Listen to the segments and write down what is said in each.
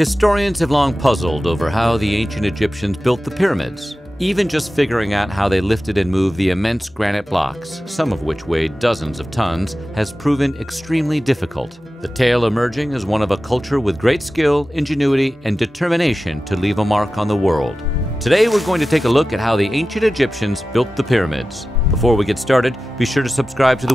Historians have long puzzled over how the ancient Egyptians built the pyramids. Even just figuring out how they lifted and moved the immense granite blocks, some of which weighed dozens of tons, has proven extremely difficult. The tale emerging as one of a culture with great skill, ingenuity, and determination to leave a mark on the world. Today we're going to take a look at how the ancient Egyptians built the pyramids. Before we get started, be sure to subscribe to the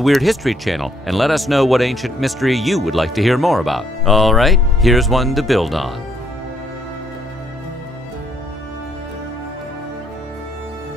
Weird History channel and let us know what ancient mystery you would like to hear more about. All right, here's one to build on.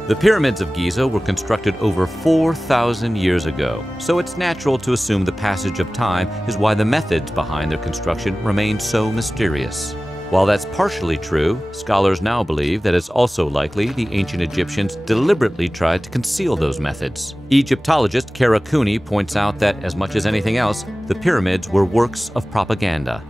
The pyramids of Giza were constructed over 4,000 years ago, so it's natural to assume the passage of time is why the methods behind their construction remain so mysterious. While that's partially true, scholars now believe that it's also likely the ancient Egyptians deliberately tried to conceal those methods. Egyptologist Kara Cooney points out that, as much as anything else, the pyramids were works of propaganda.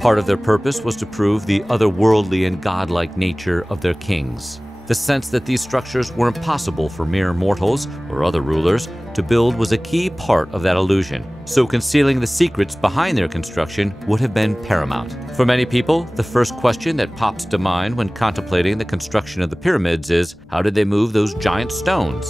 Part of their purpose was to prove the otherworldly and godlike nature of their kings. The sense that these structures were impossible for mere mortals or other rulers to build was a key part of that illusion, so concealing the secrets behind their construction would have been paramount. For many people, the first question that pops to mind when contemplating the construction of the pyramids is how did they move those giant stones?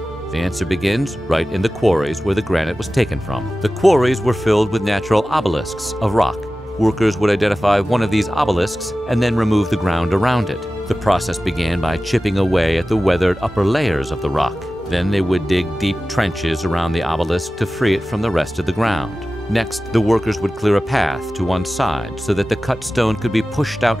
The answer begins right in the quarries where the granite was taken from. The quarries were filled with natural obelisks of rock. Workers would identify one of these obelisks and then remove the ground around it. The process began by chipping away at the weathered upper layers of the rock. Then they would dig deep trenches around the obelisk to free it from the rest of the ground. Next, the workers would clear a path to one side so that the cut stone could be pushed out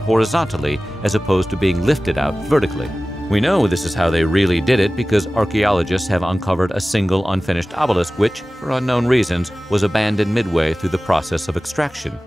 horizontally as opposed to being lifted out vertically. We know this is how they really did it because archaeologists have uncovered a single unfinished obelisk which, for unknown reasons, was abandoned midway through the process of extraction.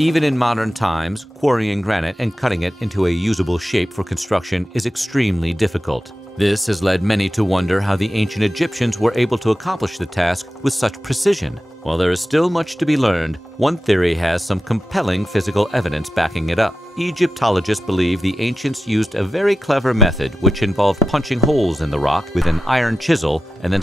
Even in modern times, quarrying granite and cutting it into a usable shape for construction is extremely difficult. This has led many to wonder how the ancient Egyptians were able to accomplish the task with such precision. While there is still much to be learned, one theory has some compelling physical evidence backing it up. Egyptologists believe the ancients used a very clever method which involved punching holes in the rock with an iron chisel and then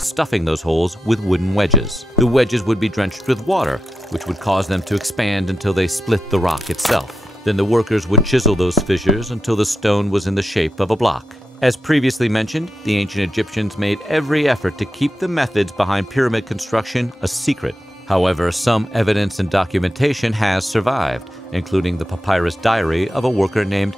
stuffing those holes with wooden wedges. The wedges would be drenched with water, which would cause them to expand until they split the rock itself. Then the workers would chisel those fissures until the stone was in the shape of a block. As previously mentioned, the ancient Egyptians made every effort to keep the methods behind pyramid construction a secret. However, some evidence and documentation has survived, including the papyrus diary of a worker named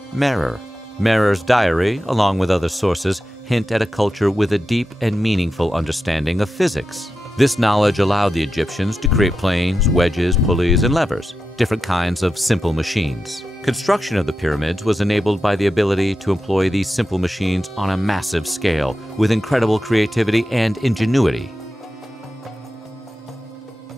Merer. Merer's diary, along with other sources, hint at a culture with a deep and meaningful understanding of physics. This knowledge allowed the Egyptians to create planes, wedges, pulleys, and levers, different kinds of simple machines. Construction of the pyramids was enabled by the ability to employ these simple machines on a massive scale with incredible creativity and ingenuity.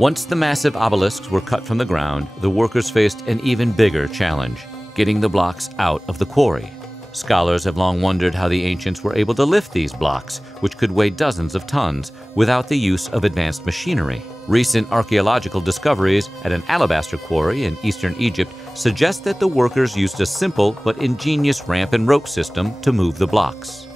Once the massive obelisks were cut from the ground, the workers faced an even bigger challenge getting the blocks out of the quarry. Scholars have long wondered how the ancients were able to lift these blocks, which could weigh dozens of tons, without the use of advanced machinery. Recent archaeological discoveries at an alabaster quarry in eastern Egypt suggest that the workers used a simple but ingenious ramp and rope system to move the blocks.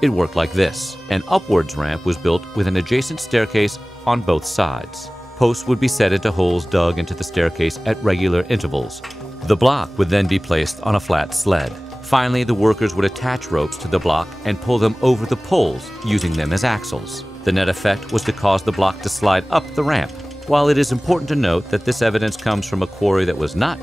It worked like this. An upwards ramp was built with an adjacent staircase on both sides. Posts would be set into holes dug into the staircase at regular intervals. The block would then be placed on a flat sled. Finally, the workers would attach ropes to the block and pull them over the poles, using them as axles. The net effect was to cause the block to slide up the ramp. While it is important to note that this evidence comes from a quarry that was not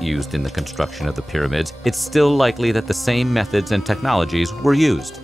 used in the construction of the pyramids, it's still likely that the same methods and technologies were used.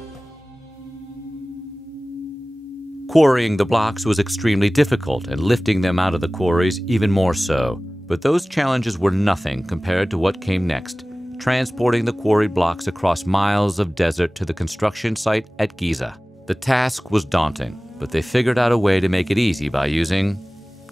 Quarrying the blocks was extremely difficult, and lifting them out of the quarries even more so. But those challenges were nothing compared to what came next transporting the quarried blocks across miles of desert to the construction site at Giza. The task was daunting, but they figured out a way to make it easy by using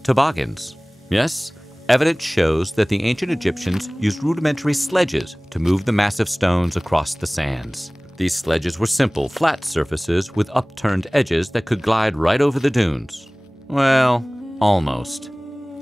toboggans. Yes, evidence shows that the ancient Egyptians used rudimentary sledges to move the massive stones across the sands. These sledges were simple, flat surfaces with upturned edges that could glide right over the dunes. Well, almost.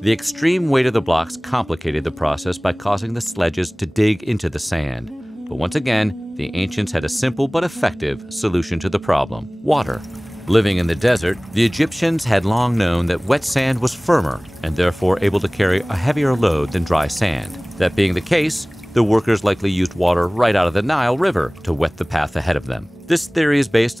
The extreme weight of the blocks complicated the process by causing the sledges to dig into the sand. But once again, the ancients had a simple but effective solution to the problem water. Living in the desert, the Egyptians had long known that wet sand was firmer and therefore able to carry a heavier load than dry sand. That being the case, the workers likely used water right out of the Nile River to wet the path ahead of them. This theory is based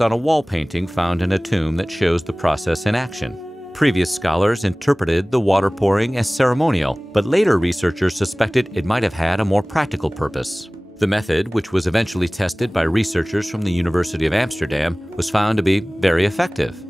on a wall painting found in a tomb that shows the process in action. Previous scholars interpreted the water pouring as ceremonial, but later researchers suspected it might have had a more practical purpose. The method, which was eventually tested by researchers from the University of Amsterdam, was found to be very effective.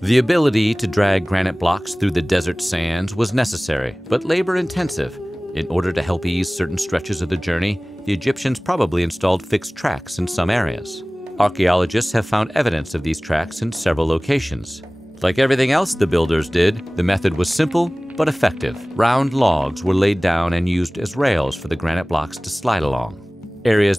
The ability to drag granite blocks through the desert sands was necessary, but labor intensive. In order to help ease certain stretches of the journey, the Egyptians probably installed fixed tracks in some areas. Archaeologists have found evidence of these tracks in several locations. Like everything else the builders did, the method was simple but effective. Round logs were laid down and used as rails for the granite blocks to slide along. Areas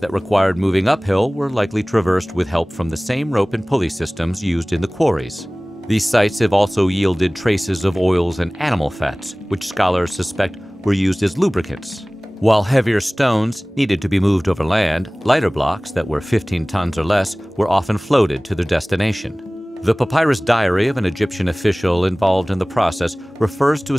that required moving uphill were likely traversed with help from the same rope and pulley systems used in the quarries. These sites have also yielded traces of oils and animal fats, which scholars suspect were used as lubricants. While heavier stones needed to be moved over land, lighter blocks that were 15 tons or less were often floated to their destination. The papyrus diary of an Egyptian official involved in the process refers to a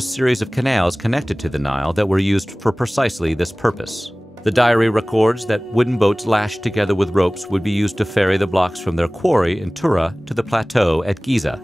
series of canals connected to the Nile that were used for precisely this purpose. The diary records that wooden boats lashed together with ropes would be used to ferry the blocks from their quarry in Tura to the plateau at Giza.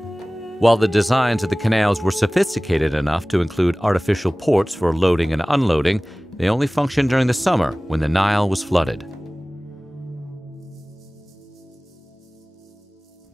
While the designs of the canals were sophisticated enough to include artificial ports for loading and unloading, they only functioned during the summer when the Nile was flooded.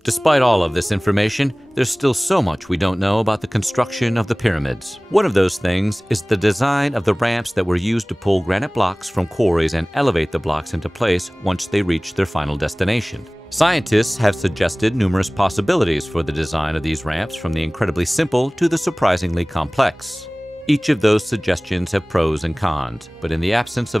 Despite all of this information, there's still so much we don't know about the construction of the pyramids. One of those things is the design of the ramps that were used to pull granite blocks from quarries and elevate the blocks into place once they reached their final destination. Scientists have suggested numerous possibilities for the design of these ramps from the incredibly simple to the surprisingly complex. Each of those suggestions have pros and cons, but in the absence of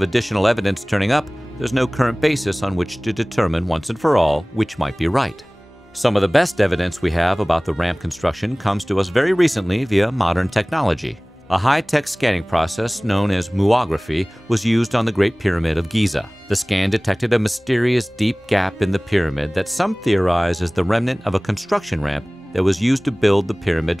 additional evidence turning up, there's no current basis on which to determine once and for all which might be right. Some of the best evidence we have about the ramp construction comes to us very recently via modern technology. A high-tech scanning process known as muography was used on the Great Pyramid of Giza. The scan detected a mysterious deep gap in the pyramid that some theorize is the remnant of a construction ramp that was used to build the pyramid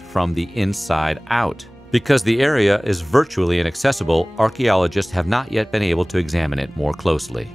from the inside out. Because the area is virtually inaccessible, archaeologists have not yet been able to examine it more closely.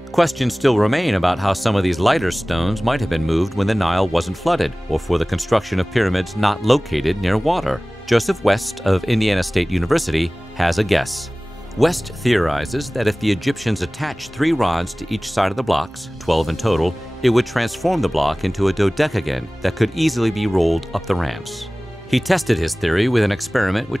Questions still remain about how some of these lighter stones might have been moved when the Nile wasn't flooded, or for the construction of pyramids not located near water. Joseph West of Indiana State University has a guess. West theorizes that if the Egyptians attached three rods to each side of the blocks, 12 in total, it would transform the block into a dodecagon that could easily be rolled up the ramps. He tested his theory with an experiment which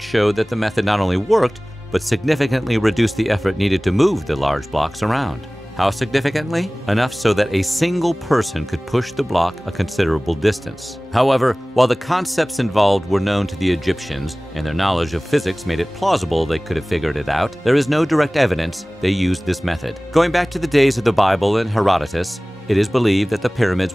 showed that the method not only worked, but significantly reduced the effort needed to move the large blocks around. How significantly? Enough so that a single person could push the block a considerable distance. However, while the concepts involved were known to the Egyptians and their knowledge of physics made it plausible they could have figured it out, there is no direct evidence they used this method. Going back to the days of the Bible and Herodotus, it is believed that the pyramids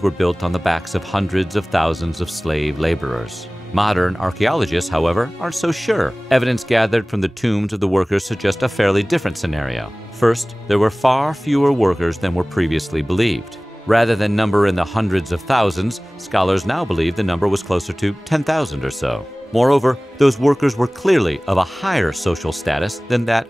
were built on the backs of hundreds of thousands of slave laborers. Modern archaeologists, however, aren't so sure. Evidence gathered from the tombs of the workers suggests a fairly different scenario. First, there were far fewer workers than were previously believed. Rather than number in the hundreds of thousands, scholars now believe the number was closer to 10,000 or so. Moreover, those workers were clearly of a higher social status than that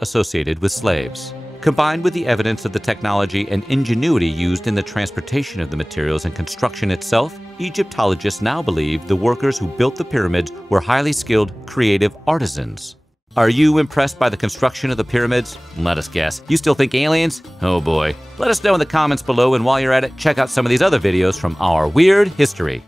associated with slaves. Combined with the evidence of the technology and ingenuity used in the transportation of the materials and construction itself, Egyptologists now believe the workers who built the pyramids were highly skilled, creative artisans. Are you impressed by the construction of the pyramids? Let us guess. You still think aliens? Oh boy. Let us know in the comments below, and while you're at it, check out some of these other videos from our weird history.